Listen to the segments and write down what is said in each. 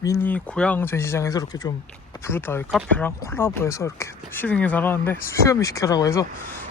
미니 고향 전시장에서 이렇게 좀 부르다 카페랑 콜라보해서 이렇게 시승해서 하는데 수염이 시켜라고 해서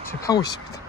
지금 하고 있습니다.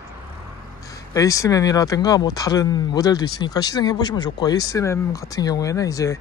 에이스맨이라든가 뭐 다른 모델도 있으니까 시승해 보시면 좋고 에이스맨 같은 경우에는 이제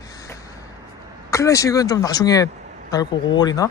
클래식은 좀 나중에 날 거고 5월이나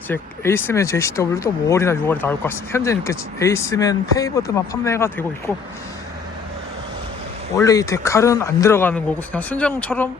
이제 에이스맨 JCW도 뭐 5월이나 6월에 나올 것 같습니다. 현재 이렇게 에이스맨 페이버드만 판매가 되고 있고 원래 이 데칼은 안 들어가는 거고 그냥 순정처럼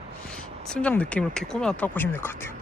순정 느낌으로 이렇게 꾸며놨다고 보시면 될 것 같아요.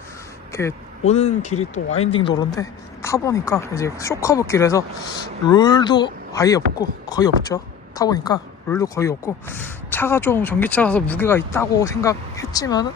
이렇게 오는 길이 또 와인딩 도로인데 타보니까 이제 쇼커브 길에서 롤도 아예 없고 거의 없죠. 타보니까 롤도 거의 없고 차가 좀 전기차라서 무게가 있다고 생각했지만은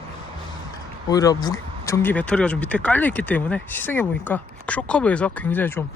오히려 무게, 전기 배터리가 좀 밑에 깔려 있기 때문에 시승해 보니까 쇼커브에서 굉장히 좀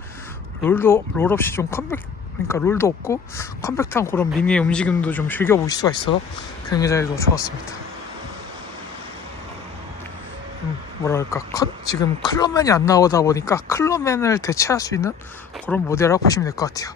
롤도 롤 없이 좀 컴팩 그러니까 롤도 없고 컴팩트한 그런 미니의 움직임도 좀 즐겨보실 수가 있어서 굉장히 좀 좋았습니다. 음, 뭐랄까 컨- 지금 클럽맨이 안 나오다 보니까 클럽맨을 대체할 수 있는 그런 모델이라고 보시면 될 것 같아요.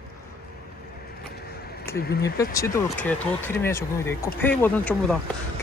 이렇게 미니 배지도 이렇게 도어 트림에 적용이 되어 있고 페이버는 전부 다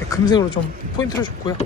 금색으로 좀 포인트를 줬고요.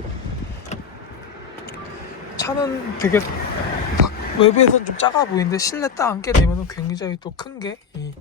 차는 되게 박- 외부에선 좀 작아 보이는데 실내 딱 앉게 되면 굉장히 또 큰 게 이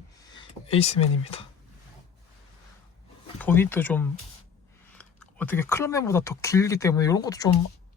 에이스맨입니다. 보닛도 좀 어떻게 클럽맨보다 더 길기 때문에 이런 것도 좀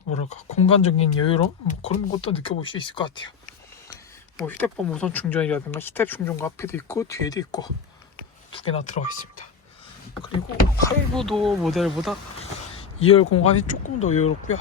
뭐랄까 공간적인 여유로움 뭐 그런 것도 느껴볼 수 있을 것 같아요. 뭐 휴대폰 무선 충전이라든가 스텝 충전과 앞에도 있고 뒤에도 있고 두 개나 들어가 있습니다. 그리고 5도 모델보다 2열 공간이 조금 더 여유롭고요.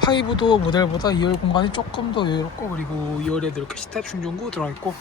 5도 모델보다 2열 공간이 조금 더 여유롭고 그리고 2열에도 이렇게 스텝 충전구 들어가 있고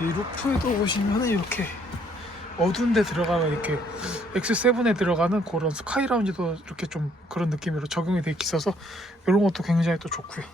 이 루프에도 보시면은 이렇게 어두운 데 들어가면 이렇게 X7에 들어가는 그런 스카이 라운지도 이렇게 좀 그런 느낌으로 적용이 돼 있어서 이런 것도 굉장히 또 좋고요.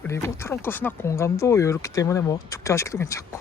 그리고 트렁크 수납 공간도 이렇기 때문에 뭐 적재하시기도 괜찮고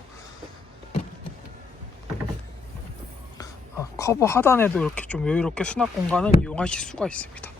아, 커버 하단에도 이렇게 좀 여유롭게 수납 공간을 이용하실 수가 있습니다.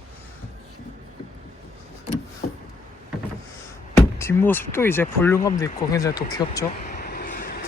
뒷모습도 이제 볼륨감도 있고 굉장히 또 귀엽죠.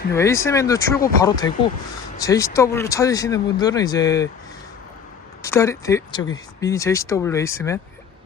근데 에이스맨도 출고 바로 되고 JCW 찾으시는 분들은 이제 기다리 대, 저기 미니 JCW 에이스맨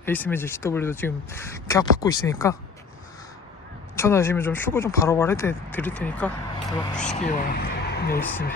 에이스맨 JCW도 지금 계약 받고 있으니까 전화하시면 좀 출고 좀 바로바로 해 드릴 테니까 연락 주시기 바랍니다. 미니 에이스맨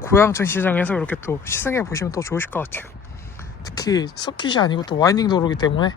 고양 전시장에서 이렇게 또 시승해 보시면 더 좋으실 것 같아요. 특히 서킷이 아니고 또 와인딩 도로기 때문에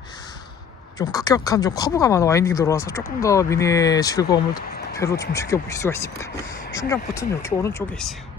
좀 급격한 좀 커브가 많은 와인딩 도로라서 조금 더 미니의 즐거움을 배로 좀 즐겨보실 수가 있습니다. 충전 포트는 이렇게 오른쪽에 있어요.